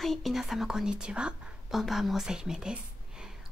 はい皆様こんにちは。ボンバーモーセ姫です。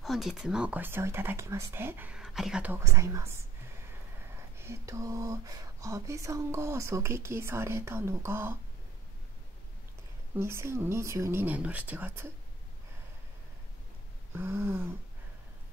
本日もご視聴いただきましてありがとうございます。えっ、ー、と安倍さんが狙撃されたのが2022年の7月。うん。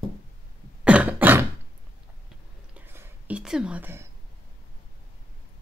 いつまで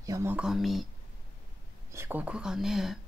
山上被告がね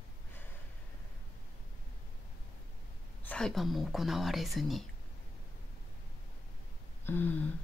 裁判も行われずに。うん。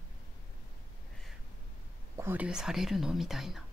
交流されるの？みたいな。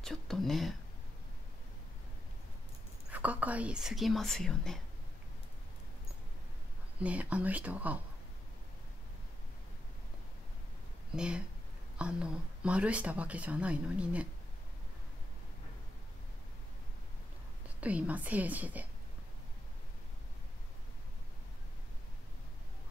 ちょっとね不可解すぎますよね。ねあの人が。ねあの丸したわけじゃないのにね。ちょっと今政治で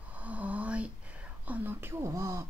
はいあの今日は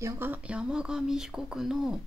山山上被告の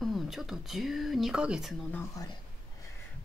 うんちょっと12ヶ月の流れ。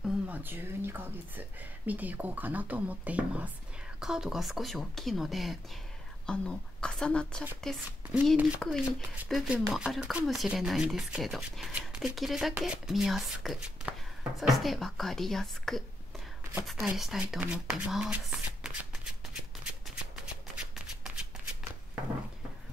うんまあ12ヶ月見ていこうかなと思っています。カードが少し大きいのであの重なっちゃって見えにくい部分もあるかもしれないんですけどできるだけ見やすくそして分かりやすくお伝えしたいと思ってます。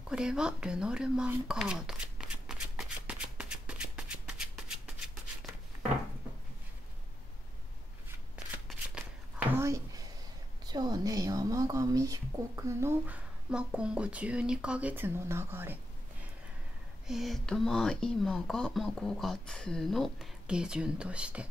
これはルノルマンカード。はい。じゃあね山上被告のまあ、今後12ヶ月の流れ。えーとまあ今が、まあ、5月の下旬として。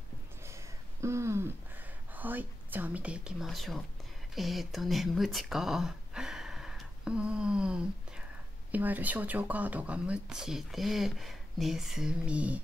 うん。はい。じゃあ見ていきましょう。えーとね無知か。うん。いわゆる象徴カードが無知でネズミ。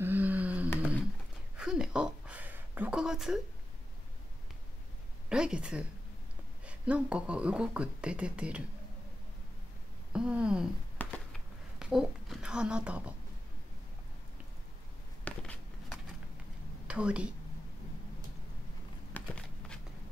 うん。船あ6月？来月？なんかが動くって出てる。うん。お花束。鳥。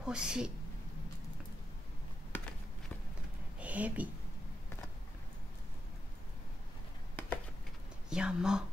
星。蛇。山。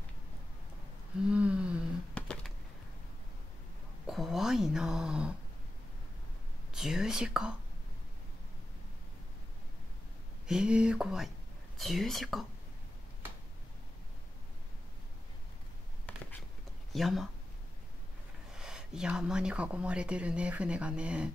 うん。怖いな。十字架？えー、怖い。十字架？山。山に囲まれてるね船がね。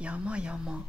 山山。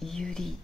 ゆり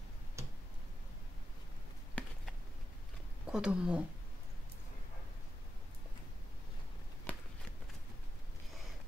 子供。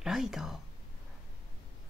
ライダー。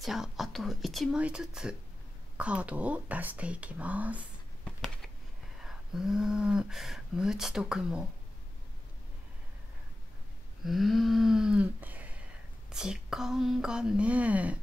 じゃああと1枚ずつカードを出していきます。うーんムチと雲。うーん時間がね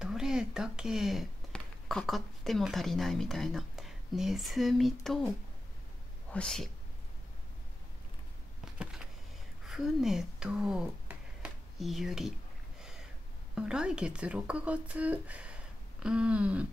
どれだけかかっても足りないみたいな。ネズミと星。船とゆり来月6月。うん。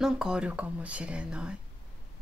なんかあるかもしれない。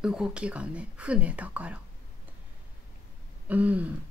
動きがね船だから。うん。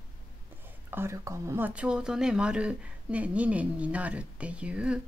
あるかも。まあちょうどね丸ね2年になるっていう、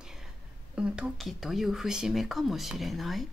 時という節目かもしれない、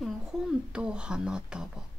うん、本と花束。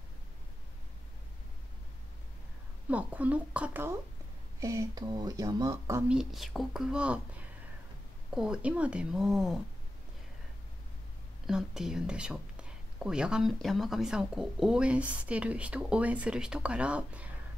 まあこの方えっ、ー、と山上被告はこう今でも何て言うんでしょう。こう山上さんをこう応援してる人応援する人から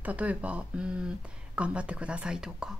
例えばうん頑張ってくださいとか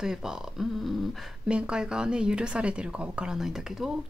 例えばうん面会がね許されてるかわからないんだけど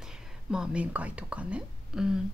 まあ面会とかね、うん、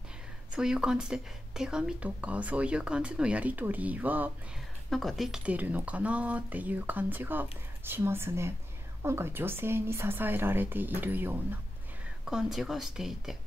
そういう感じで手紙とかそういう感じのやり取りはなんかできてるのかなっていう感じがしますね。案外女性に支えられているような感じがしていて。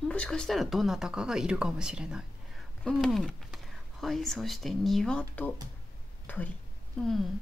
もしかしたらどなたかがいるかもしれない。うん。はいそして庭と鳥。うん。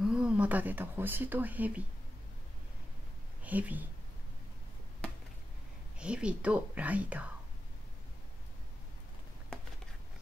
うんまた出た星と蛇。蛇。蛇とライダ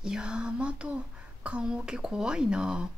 ー。山と棺桶怖いな。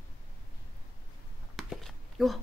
うわ。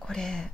これ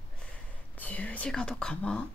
十字架と釜？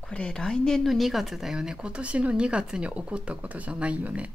これ来年の2月だよね。今年の2月に起こったことじゃないよね。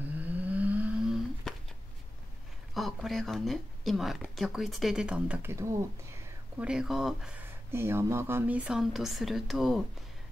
うん。あこれがね今逆位置で出たんだけどこれが、ね、山上さんとすると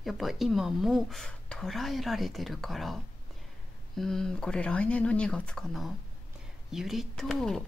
やっぱ今も捉えられてるからうんこれ来年の2月かなゆりと道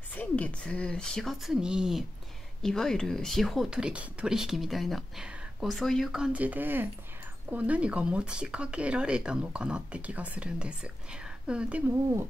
先月4月にいわゆる司法取引取引みたいなこうそういう感じでこう何か持ちかけられたのかなって気がするんです。うん、でも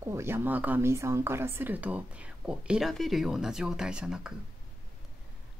こう山上さんからするとこう選べるような状態じゃなく、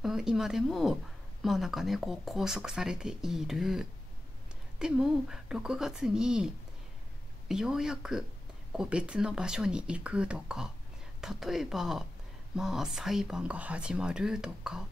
うん、今でもまあなんかねこう拘束されている。でも6月にようやくこう別の場所に行くとか例えばまあ裁判が始まるとか、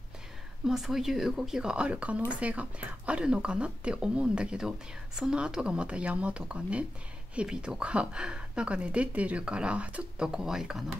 まあ、そういう動きがある可能性があるのかなって思うんだけどその後がまた山とかね蛇とかなんかね出てるからちょっと怖いかな。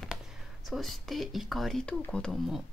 そして怒りと子供。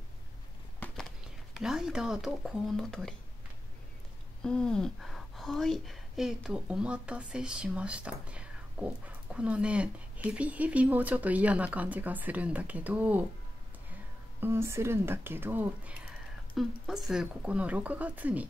ライダーとコウノトリ。うん。はい。えーとお待たせしました。こうこのねヘビヘビもちょっと嫌な感じがするんだけどうんするんだけど、うん、まずここの6月に、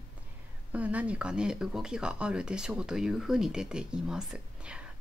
うん、何かね動きがあるでしょうというふうに出ています。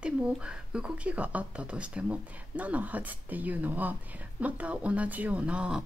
でも動きがあったとしても78っていうのはまた同じような、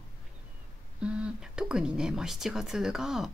うん、特にね、まあ、7月が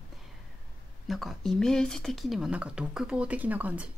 なんかイメージ的にはなんか独房的な感じ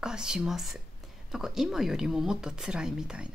がします。なんか今よりももっと辛いみたいな。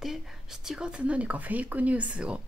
で7月何かフェイクニュースを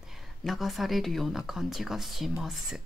流されるような感じがします。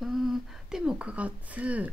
うんでも9月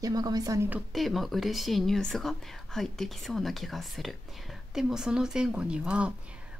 山上さんにとって、まあ嬉しいニュースが入ってきそうな気がする。でもその前後には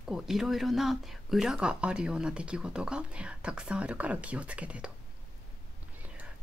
こういろいろな裏があるような出来事がたくさんあるから気をつけてと。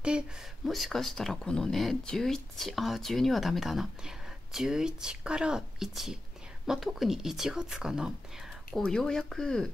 でもしかしたらこのね11あ12はダメだな。11から1、まあ、特に1月かな。こうようやく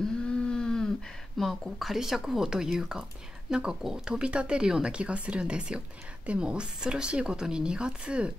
うーんまあこう仮釈放というかなんかこう飛び立てるような気がするんですよ。でも恐ろしいことに2月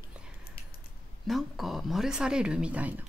なんか丸されるみたいな。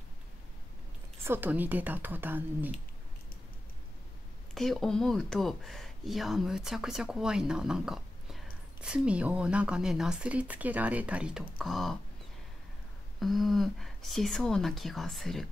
外に出た途端に。って思うといやむちゃくちゃ怖いな。なんか罪をなんかねなすりつけられたりとかうーんしそうな気がする。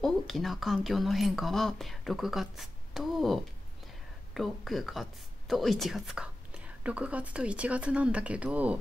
大きな環境の変化は6月と6月と1月か。6月と1月なんだけど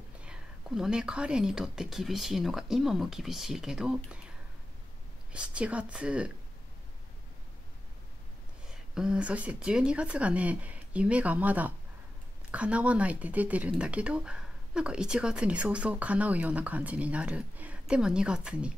このね彼にとって厳しいのが今も厳しいけど7月うんそして12月がね夢がまだ叶わないって出てるんだけどなんか1月に早々叶うような感じになる。でも2月に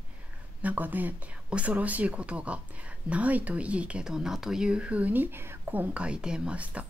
なんかね恐ろしいことがないといいけどなというふうに今回出ました。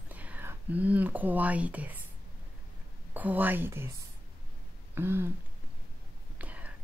うん怖いです。怖いです。うん。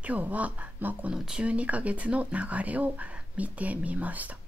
今日は、まあ、この12ヶ月の流れを見てみました。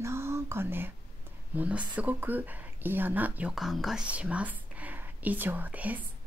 なんかねものすごく嫌な予感がします。以上です。